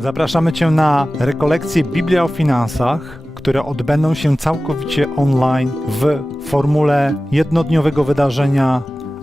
Zapraszamy Cię na rekolekcje Biblia o finansach, które odbędą się całkowicie online w formule jednodniowego wydarzenia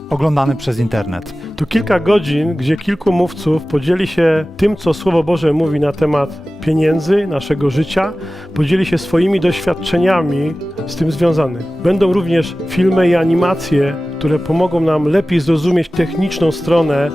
oglądane przez internet. To kilka godzin, gdzie kilku mówców podzieli się tym, co Słowo Boże mówi na temat pieniędzy, naszego życia, podzieli się swoimi doświadczeniami z tym związanych. Będą również filmy i animacje, które pomogą nam lepiej zrozumieć techniczną stronę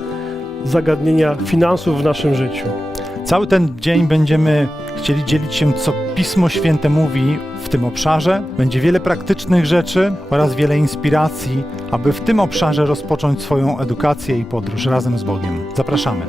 zagadnienia finansów w naszym życiu. Cały ten dzień będziemy chcieli dzielić się, co Pismo Święte mówi w tym obszarze. Będzie wiele praktycznych rzeczy oraz wiele inspiracji, aby w tym obszarze rozpocząć swoją edukację i podróż razem z Bogiem. Zapraszamy.